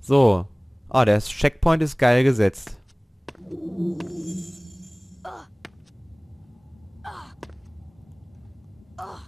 So. Ah, der Checkpoint ist geil gesetzt.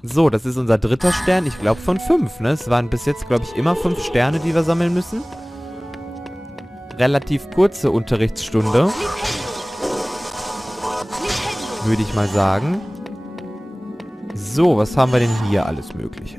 So, das ist unser dritter Stern. Ich glaube von fünf, ne? Es waren bis jetzt, glaube ich, immer fünf Sterne, die wir sammeln müssen. Relativ kurze Unterrichtsstunde. Würde ich mal sagen. So, was haben wir denn hier alles mögliche?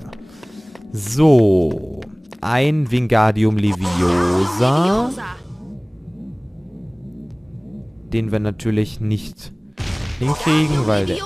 So. Ein Wingardium Leviosa. Den wir natürlich nicht hinkriegen, weil der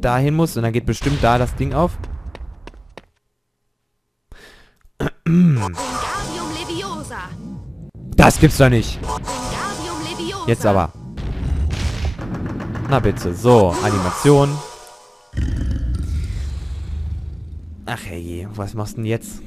dahin muss. Und dann geht bestimmt da das Ding auf. Das gibt's doch nicht. Jetzt aber. Na bitte. So, Animation. Ach hey, was machst du denn jetzt?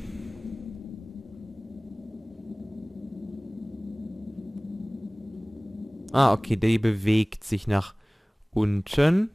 Ah, okay, der bewegt sich nach unten.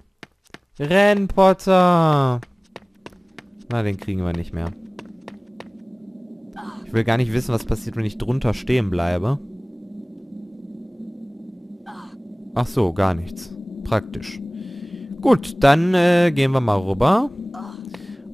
Renn, Potter! Na, den kriegen wir nicht mehr. Ich will gar nicht wissen, was passiert, wenn ich drunter stehen bleibe. Ach so, gar nichts. Praktisch. Gut, dann äh, gehen wir mal rüber.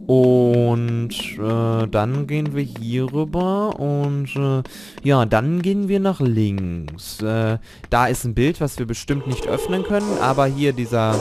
Und äh, dann gehen wir hier rüber und äh, ja, dann gehen wir nach links. Äh, da ist ein Bild, was wir bestimmt nicht öffnen können, aber hier dieser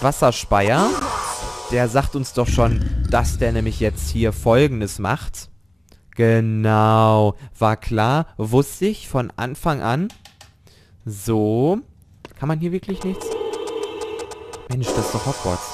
Wasserspeier, der sagt uns doch schon, dass der nämlich jetzt hier folgendes macht. Genau, war klar, wusste ich von Anfang an. So, kann man hier wirklich nichts? Mensch, das ist doch Hogwarts.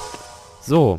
So,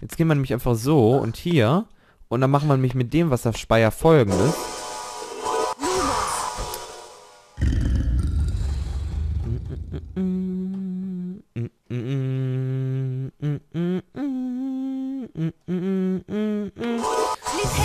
Jetzt gehen wir nämlich einfach so und hier. Und dann machen wir nämlich mit dem Wasserspeier folgendes.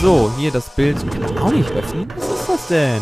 So, hier das Bild. Kann man auch nicht öffnen? Was ist das denn?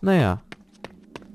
Naja.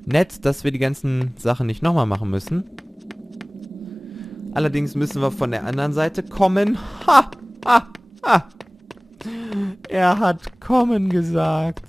Nett, dass wir die ganzen Sachen nicht nochmal machen müssen. Allerdings müssen wir von der anderen Seite kommen. Ha! Ha! Ha! Er hat kommen gesagt.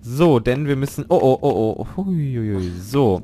So, denn wir müssen... Oh, oh, oh, oh. Huiuiui. So.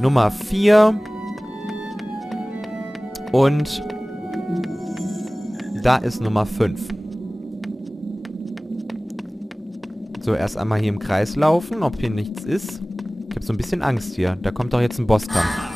Nummer 4. Und da ist Nummer 5. So, erst einmal hier im Kreis laufen, ob hier nichts ist. Ich habe so ein bisschen Angst hier. Da kommt doch jetzt ein Bosskampf.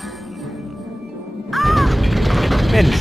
Mensch.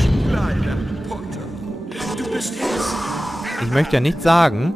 Ich möchte ja nichts sagen.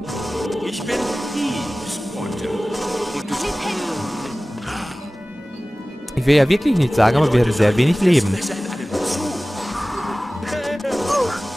Ich bin Ich will ja wirklich nichts sagen, aber wir haben sehr wenig Leben.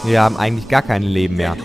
Wir haben eigentlich gar kein Leben mehr.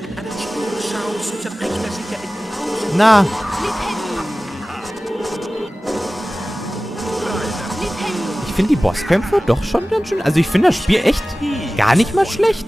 Na. Finde die Bosskämpfe doch schon ganz schön... Also ich finde das Spiel echt gar nicht mal schlecht.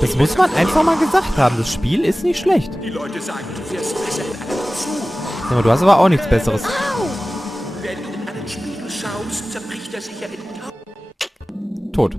Das muss man einfach mal gesagt haben. Das Spiel ist nicht schlecht. Die Leute sagen, du fährst besser in einem Zug. Ja, du hast aber auch nichts Besseres. Wenn du in einen Spiegel schaust, zerbricht er sich ja in Tot.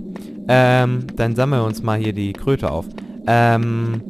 Ähm, dann sammeln wir uns mal hier die Kröte auf. Ähm,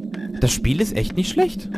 das Spiel ist echt nicht schlecht.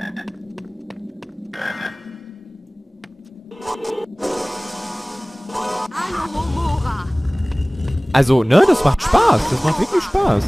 Also, ne, das macht Spaß. Das macht wirklich Spaß.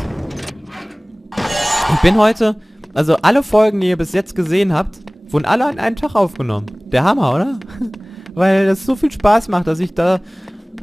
Ich bin heute, also alle Folgen, die ihr bis jetzt gesehen habt, wurden alle an einem Tag aufgenommen. Der Hammer, oder? Weil das so viel Spaß macht, dass ich da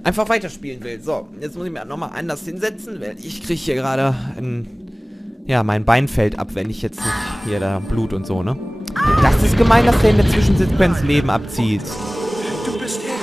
einfach weiterspielen will. So, jetzt muss ich mir nochmal anders hinsetzen, weil ich kriege hier gerade ein, ja, mein Bein fällt ab, wenn ich jetzt nicht hier da Blut und so, ne? Das ist gemein, dass der in der Zwischensequenz Leben abzieht.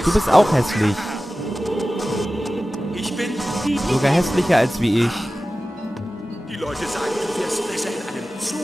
Du bist auch hässlich. Sogar hässlicher als wie ich. Die Leute sagen, du wärst besser in einem Zoo.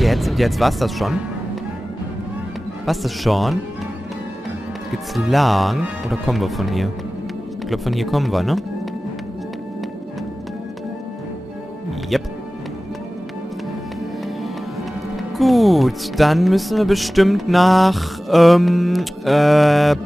Jetzt, jetzt war's das schon? Was das schon? Geht's lang? Oder kommen wir von hier? Ich glaube, von hier kommen wir, ne? Gut, dann müssen wir bestimmt nach, ähm, äh,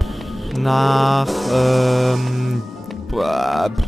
nach, ähm,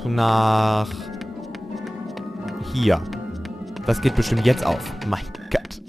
nach hier. Das geht bestimmt jetzt auf. Mein Gott.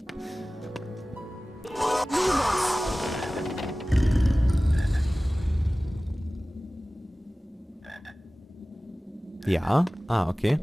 Ja. Ah, okay.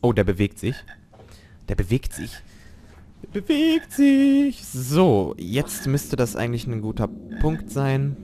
Oh, der bewegt sich. Der bewegt sich. Bewegt sich. So, jetzt müsste das eigentlich ein guter Punkt sein.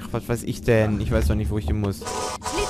Ach, was weiß ich denn? Ich weiß doch nicht, wo ich hin muss.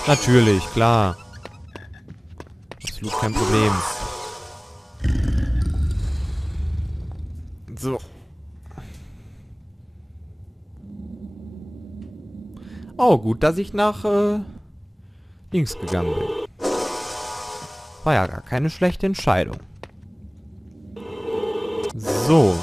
Natürlich, klar. Absolut kein Problem. So. Oh, gut, dass ich nach äh, links gegangen bin. War ja gar keine schlechte Entscheidung. So.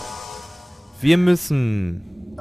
Wir müssen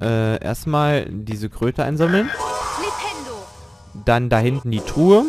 äh, erstmal diese Kröte einsammeln. Dann da hinten die Truhe.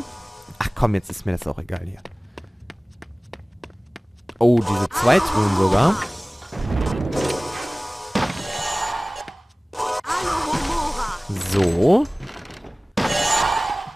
Ach komm, jetzt ist mir das auch egal hier. Oh, diese zwei Truhen sogar. So.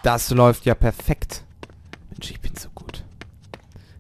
Das läuft ja perfekt. Mensch, ich bin so gut.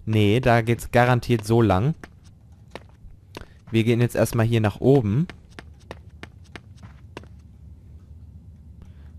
Nee, da geht's garantiert so lang. Wir gehen jetzt erstmal hier nach oben.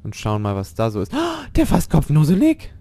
Und schauen mal, was da so ist. Oh, der fast kopfnuselig.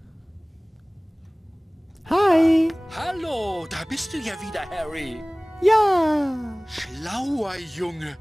Hi. Hallo, da bist du ja wieder, Harry. Ja. Schlauer Junge.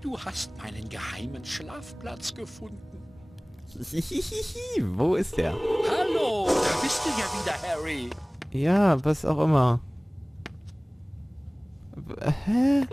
Du hast meinen geheimen Schlafplatz gefunden. Wo ist der? Hallo, da bist du ja wieder, Harry. Ja, was auch immer. Hä?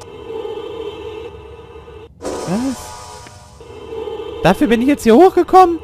Was? Dafür bin ich jetzt hier hochgekommen?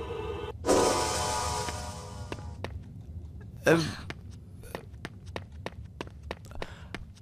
Ähm.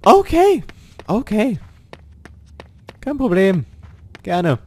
Okay. Okay. Kein Problem. Gerne.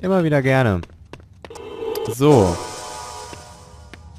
Immer wieder gerne. So.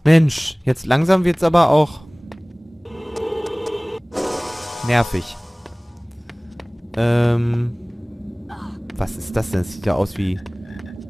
Mensch, jetzt langsam wird's aber auch nervig. Ähm. Was ist das denn? Das sieht ja aus wie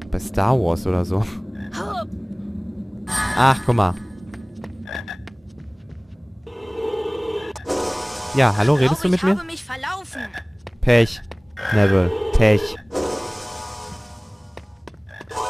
bei Star Wars oder so. Ach, guck mal. Ja, hallo, redest du mit mir? habe mich verlaufen. Pech. Neville. Pech.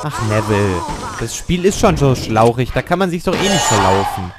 Ach, Neville. Das Spiel ist schon so schlauchig. Da kann man sich doch eh nicht verlaufen.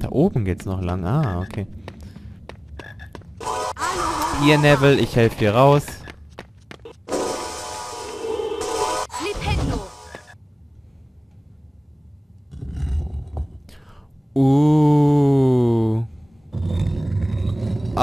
Da oben geht's noch lang. Ah, okay. Hier, Neville, ich helfe dir raus.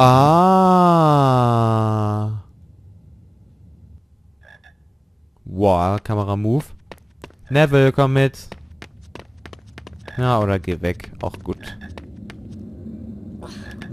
Ah. Wow, Kamera Move. Neville, komm mit. Ja, oder geh weg. Auch gut.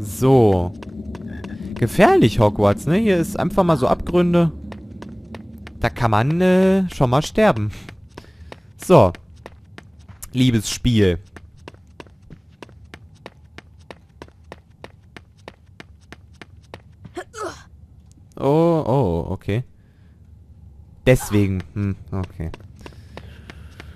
So. Gefährlich, Hogwarts, ne? Hier ist einfach mal so Abgründe. Da kann man äh, schon mal sterben. So. Liebes Spiel. Oh, oh, okay. Deswegen. Hm, okay.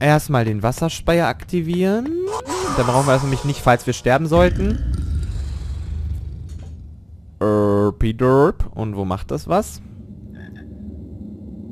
Erstmal den Wasserspeier aktivieren. Da brauchen wir das nämlich nicht, falls wir sterben sollten. Erpidurp. Und wo macht das was?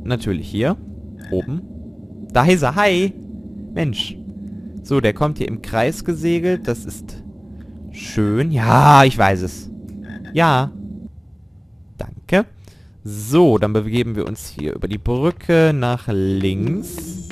Natürlich hier. Oben. Da ist er. Hi. Mensch. So, der kommt hier im Kreis gesegelt. Das ist schön. Ja, ich weiß es. Ja. So, dann begeben wir uns hier über die Brücke nach links.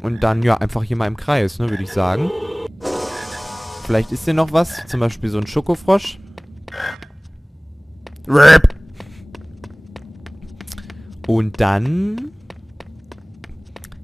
Und dann, ja, einfach hier mal im Kreis, ne, würde ich sagen. Vielleicht ist hier noch was. Zum Beispiel so ein Schokofrosch. Rip. Und dann...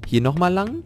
Hier nochmal lang.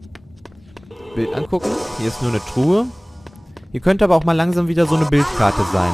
Bild angucken. Hier ist nur eine Truhe. Hier könnte aber auch mal langsam wieder so eine Bildkarte sein.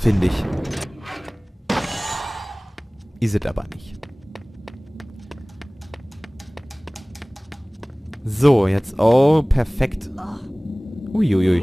Finde ich. Ist es aber nicht. So, jetzt... Oh, perfekt. Uiuiui.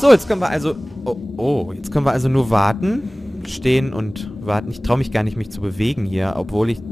So, jetzt können wir also... Oh, oh, jetzt können wir also nur warten. Stehen und warten. Ich traue mich gar nicht, mich zu bewegen hier, obwohl ich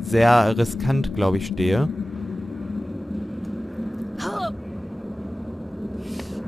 sehr riskant, glaube ich, stehe.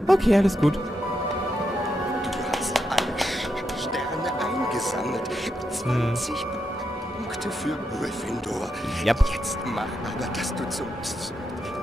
Okay, alles gut. Du hast alle Sterne eingesammelt. 20 Punkte für Gryffindor. Yep. Jetzt mach aber, dass du zum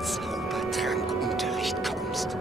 Zaubertrankunterricht kommst.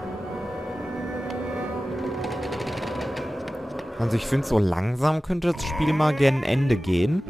Also ich finde, so langsam könnte das Spiel mal gern Ende gehen.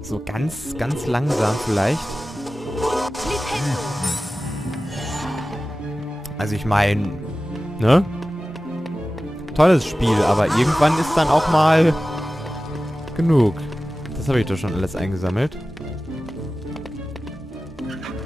So ganz, ganz langsam vielleicht. Also ich meine, ne? Tolles Spiel, aber irgendwann ist dann auch mal genug. Das habe ich doch schon alles eingesammelt.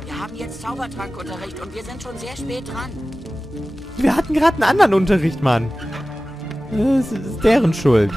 Wir haben jetzt Zaubertrankunterricht und wir sind schon sehr spät dran. Wir hatten gerade einen anderen Unterricht, Mann. Das ist deren Schuld.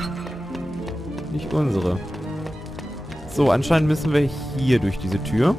Nicht unsere. So, anscheinend müssen wir hier durch diese Tür.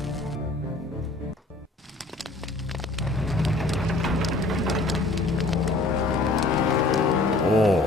Oh,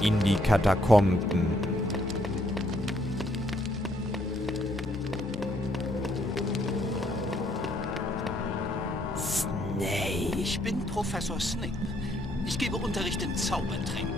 in die Katakomben. Ich bin Professor Snape. Ich gebe Unterricht in Zaubertränken.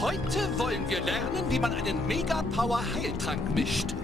Heute wollen wir lernen, wie man einen Mega-Power-Heiltrank mischt.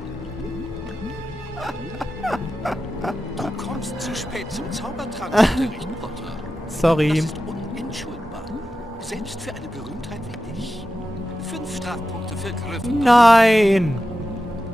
Du kommst zu spät zum Zaubertrankunterricht, Potter. Das Sorry. ist unentschuldbar. Selbst für eine Berühmtheit wie dich. Fünf Strafpunkte für Gryffindor. Nein!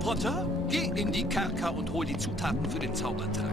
Potter, geh in die Kerker und hol die Zutaten für den Zaubertrank.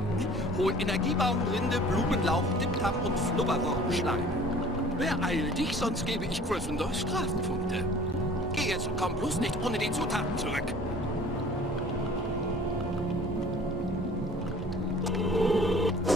Hol Energiebaumrinde, Blumenlauch, Diptam und Flubberwormschleim. Beeil dich, sonst gebe ich Gryffindor Strafpunkte. Geh jetzt und komm bloß nicht ohne die Zutaten zurück.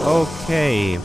Okay.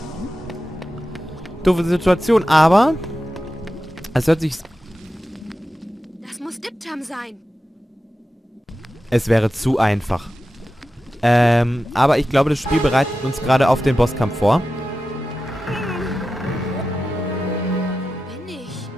Doofe Situation, aber... Es hört sich... Das muss Diptam sein. Es wäre zu einfach. Ähm, aber ich glaube, das Spiel bereitet uns gerade auf den Bosskampf vor. Bin ich.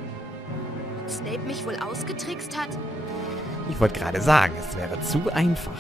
Ob Snape mich wohl ausgetrickst hat? Ich wollte gerade sagen, es wäre zu einfach.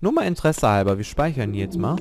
Nur mal Interesse halber, wir speichern die jetzt mal.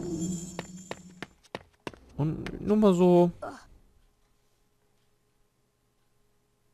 Und nur mal so...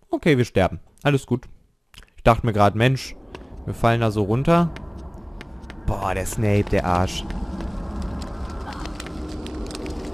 Okay, wir sterben. Alles gut. Ich dachte mir gerade, Mensch, wir fallen da so runter. Boah, der Snape, der Arsch.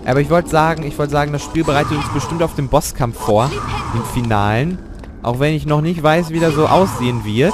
Aber ich wollte sagen, ich wollte sagen, das Spiel bereitet uns bestimmt auf den Bosskampf vor. Den Finalen. Auch wenn ich noch nicht weiß, wie der so aussehen wird.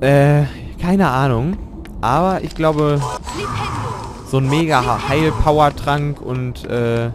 Äh, keine Ahnung. Aber ich glaube. So ein mega Heil-Power-Trank und äh,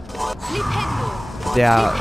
der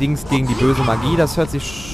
Dings gegen die böse Magie, das hört sich... sch-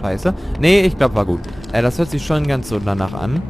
Scheiße. Nee, ich glaube, war gut. Äh, das hört sich schon ganz so danach an.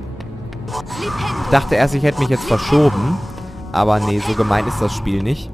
Ich dachte erst, ich hätte mich jetzt verschoben. Aber nee, so gemeint ist das Spiel nicht.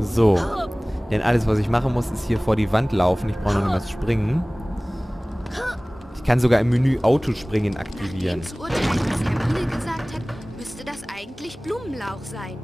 So. Denn alles, was ich machen muss, ist hier vor die Wand laufen. Ich brauche noch nicht was springen. Ich kann sogar im Menü Autospringen aktivieren. Ins Urteil, was Hermine gesagt hat, müsste das eigentlich Blumenlauch sein.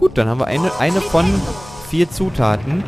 Gut, dann haben wir eine, eine von vier Zutaten.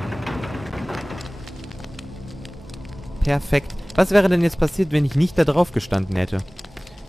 Perfekt. Was wäre denn jetzt passiert, wenn ich nicht da drauf gestanden hätte?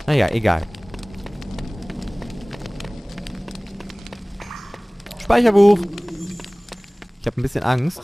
Naja, egal. Speicherbuch. Ich habe ein bisschen Angst.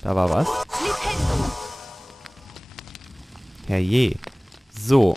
Da war was. Flipendo. Herrje. So.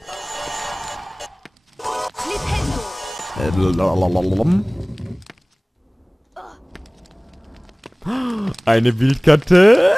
Eine Wildkarte.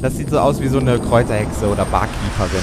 Das sieht so aus wie so eine Kräuterhexe oder Barkeeperin.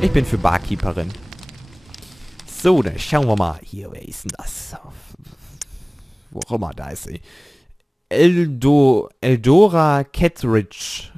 Ich bin für Barkeeperin. So, dann schauen wir mal. Hier, wer ist denn das? Wo auch immer, da ist sie. Eldo, Eldora Kettridge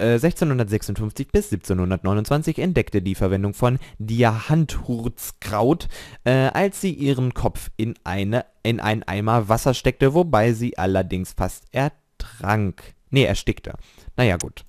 1656 bis 1729 entdeckte die Verwendung von Diahanthurtskraut, äh, als sie ihren Kopf in, eine, in einen Eimer Wasser steckte, wobei sie allerdings fast ertrank. Nee, erstickte. Naja, gut.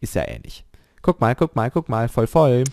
Ist ja ähnlich. Guck mal, guck mal, guck mal, voll voll.